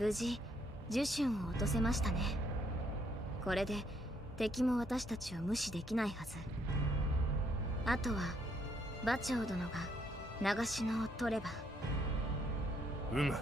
無事樹春を落とせましたね。これで敵も私たちを無視できないはず。あとは馬長殿が長篠を取れば。うむ。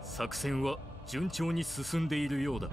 作戦は順調に進んでいるようだ。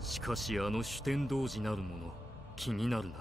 しかしあの主天童子なる者気になるな。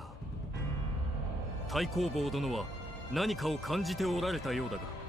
太公望殿は何かを感じておられたようだが。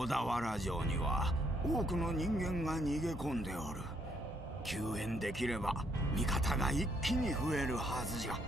小田原城には多くの人間が逃げ込んでおる。救援できれば味方が一気に増えるはずじゃ。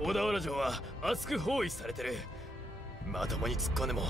小田原城は厚く包囲されてる。まともに突っ込んでも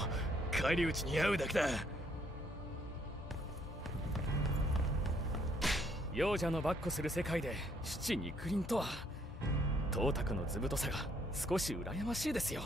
返り討ちに遭うだけだ。幼者の跋扈する世界で七肉林とは董卓の図太さが少し羨ましいですよ。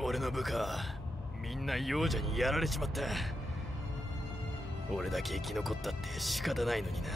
俺の部下みんな幼女にやられちまった。俺だけ生き残ったって仕方ないのにな。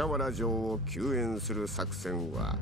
田原城を救援する作戦は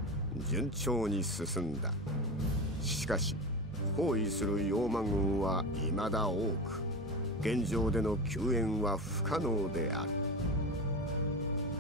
順調に進んだ。しかし包囲する妖魔軍は未だ多く現状での救援は不可能である。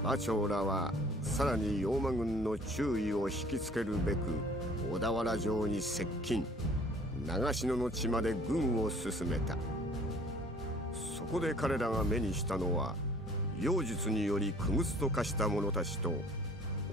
馬長らはさらに妖魔軍の注意を引きつけるべく小田原城に接近。長篠の地まで軍を進めた。そこで彼らが目にしたのは妖術により傀儡と化した者たちと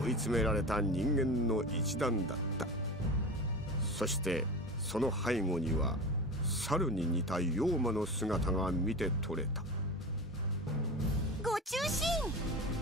追い詰められた人間の一団だった。そしてその背後には猿に似た妖魔の姿が見て取れた。ご中心！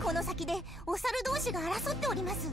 この先でお猿同士が争っております。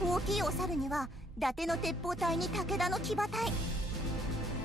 大きいお猿には伊達の鉄砲隊に武田の騎馬隊。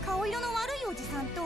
顔色の悪いおじさんと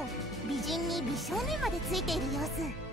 美人に美少年までついている様子。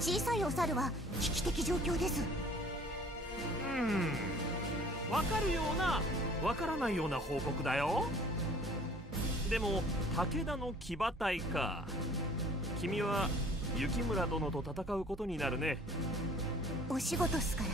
小さいお猿は危機的状況です。うん。わかるようなわからないような報告だよ。でも武田の騎馬隊か。君は雪村殿と戦うことになるね。お仕事っすから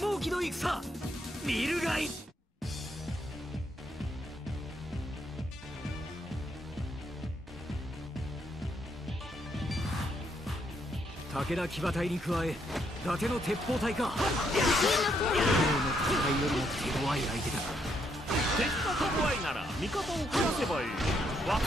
摩耗機の戦見るがいい。武田騎馬隊に加え伊達の鉄砲隊か。今日の戦いよりも手強い相手だ。敵が手強いなら味方を増やせばいい。わか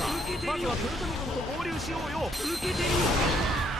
まずはトルトミ君と合流しようよ。受けてるよ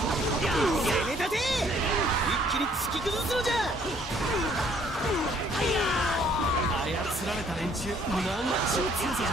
攻め立て一気に突き崩すのじゃ。操られた連中なんちゅう。強さじゃ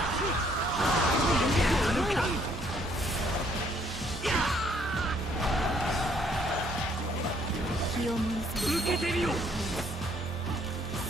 受けてみよ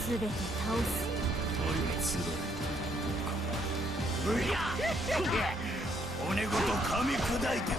すべて倒す骨ごと噛み砕いて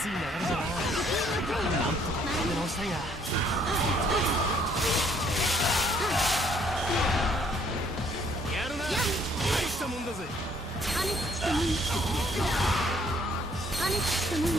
熱い流れななんとか立て直したいがやるな大したもんだぜ羽根つきともに羽根つきともに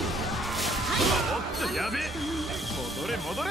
はいおっとやべ戻れ戻れ。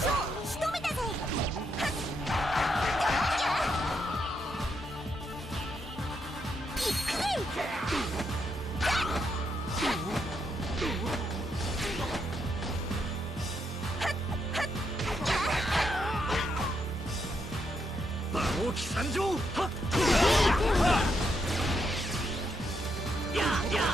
Shot!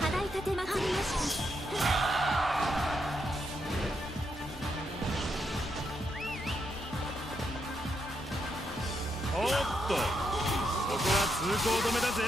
払い立てまつりましたおっとそこは通行止めだぜ。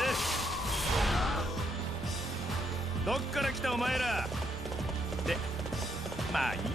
どっから来たお前らでまあいいか。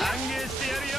歓迎してやるよ。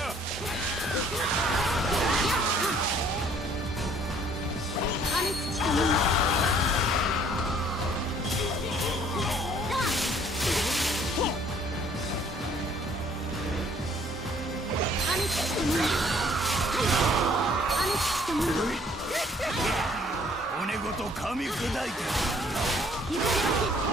り砕いてや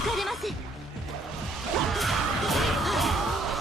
かれますはい、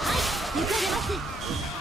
はい、行かれます。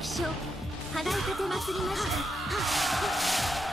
歴史払い立てまつりました。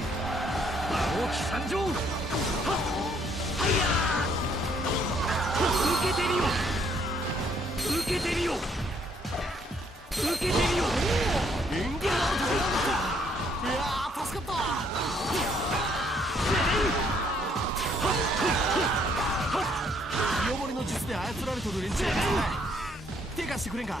手貸してくれんか。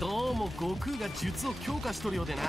どうも悟空が術を強化しとるようでな。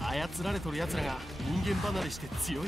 操られとる奴らが人間離れして強い。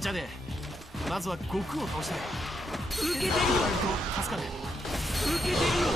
じゃでまずは悟空を倒したい受けてるよ。と助かる。受けてるよ。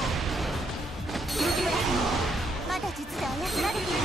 受けてる。まだ術で操られている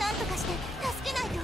なんとかして助けないと。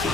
参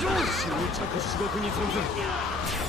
上執着至極に存在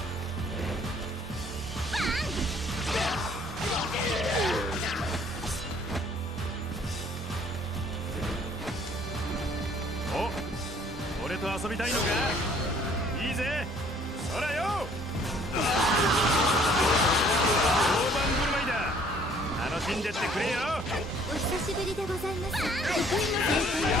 しんでってくれよ。お久しぶりでございます得意の先輩大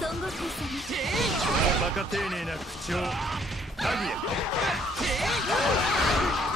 孫悟空様バカ丁寧な口調ハグやや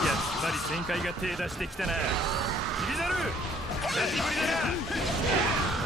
っぱり旋回が手出してきたな。キリザル久しぶりだな。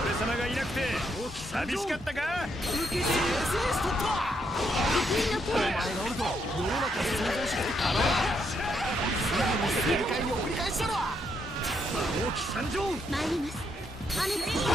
俺様がいなくて寂しかったか受けて SS 取ったお前がおると世の中想像してかなわすぐに正解に送り返したろ。大き参上参ります雨が結構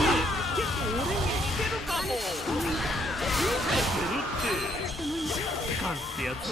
俺に似てるかもカンってやつ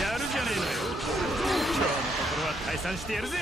やるじゃねえのよ今日のところは退散してやるぜ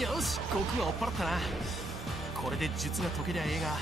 よし悟空は追っ払ったな。これで術が解けりゃええが。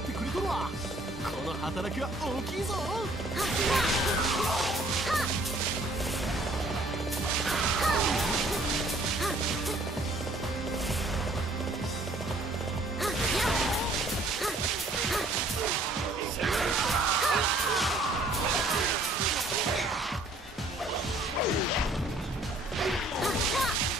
ってくれとるわ。この働きは大きいぞ。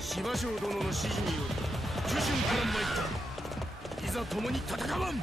芝生殿の指示により受信から参った。いざ共に戦わん。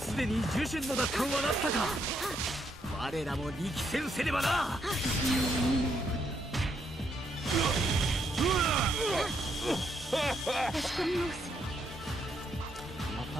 すでに重心の奪還はなったか。我らも力戦せねばな。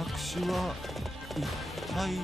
私は一体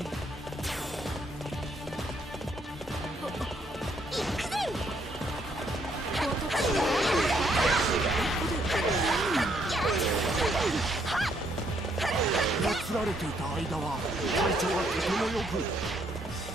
られていた間は体調はとても良く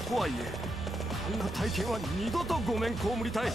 とはいえあんな体験は二度とごめん被りたい。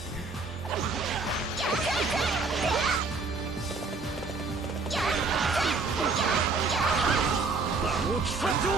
大き参上。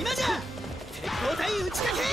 今じゃ。鉄砲隊打ち掛け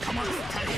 捕まったり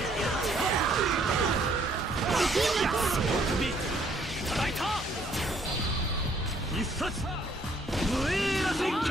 その首叩いた必殺無栄ら戦脚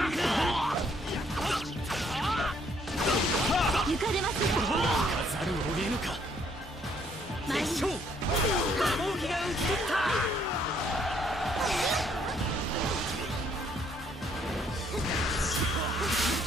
行かれますざるを得ぬか絶唱魔王機が討ち取った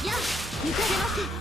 や行かれます。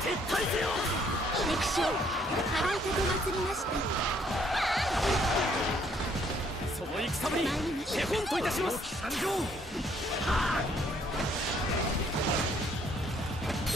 撤退せよ敵将払い。立て祭りましたその戦ぶり手本といたします。参上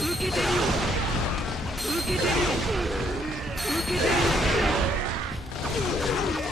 受けてみよ受けてみよ受けてみよ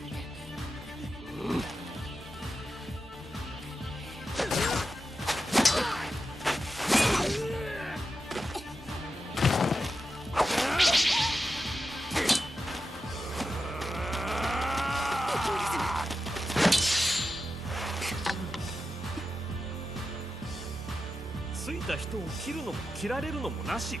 ついた人を切るのも切られるのもなし。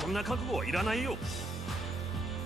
そんな覚悟はいらないよ。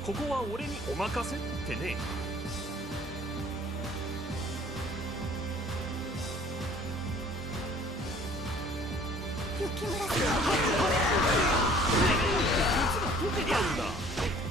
ここは俺にお任せってね。雪村さん。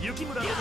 雪村殿も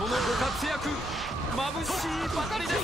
そのご活躍眩しいばかりです。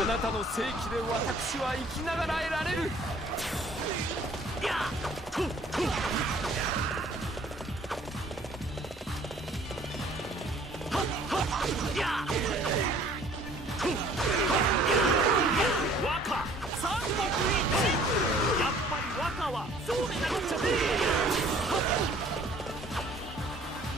あなたの正規で私は生きながらえられる。和歌三国一やっぱり和歌はそうでなくちゃね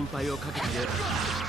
心配をかけて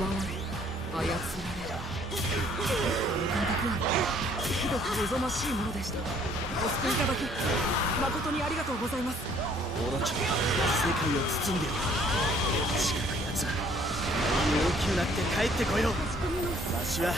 志を奪われ操られるこの感覚はひどく望ましいものでしたお救いいただき誠にありがとうございます。オロチ世界を包んでおる近く奴は大きくなって帰ってこようわしは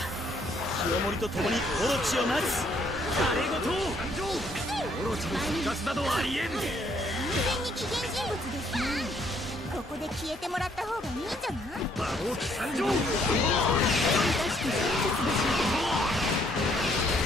清盛と共にオロチを待つ誰事オロチの復活などありえん完全に危険人物です。ねここで消えてもらった方がいいんじゃない馬王騎参上果たして真実でしょうか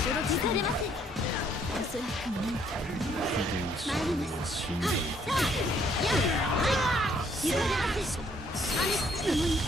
承知されませんおそらくね参りますはいさあやはい許されませんアネックス様に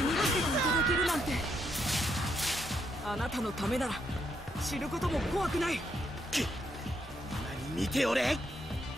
逃がせていただけるなんてあなたのためなら知ることも怖くない。何見ておれ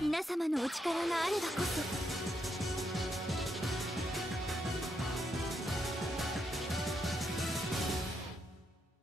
皆様のお力があればこそ。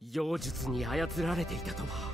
妖術に操られていたとは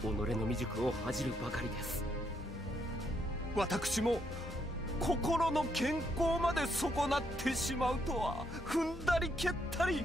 己の未熟を恥じるばかりです。私も心の健康まで損なってしまうとは踏んだり蹴ったり。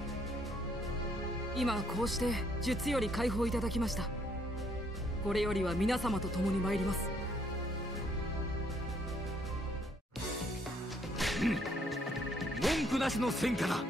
今こうして術より解放いただきました。これよりは皆様と共に参ります文句なしの戦果だ。こ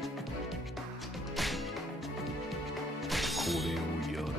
れをやろう。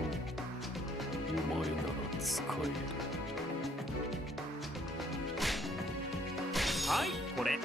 お前なら使える。はいこれ。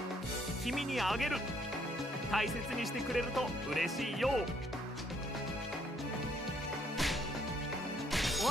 君にあげる。大切にしてくれると嬉しいよ。おい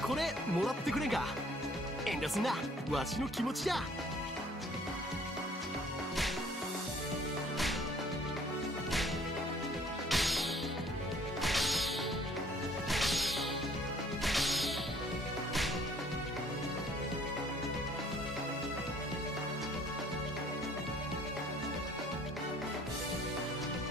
これもらってくれんか？遠慮すんな。わしの気持ちだ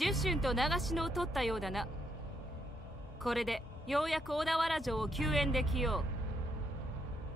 十春と長篠を取ったようだな。これでようやく小田原城を救援できよ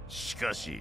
しかし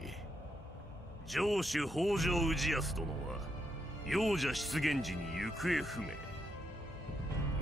城主北条氏康殿は幼者出現時に行方不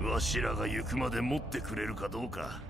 明。わしらが行くまで持ってくれるかどうか。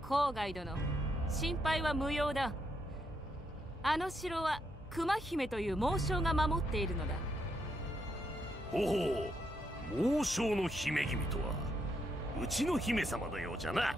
う郊外殿心配は無用だ。あの城は熊姫という猛将が守っているのだ。ほほう王将の姫君とはうちの姫様のようじゃな。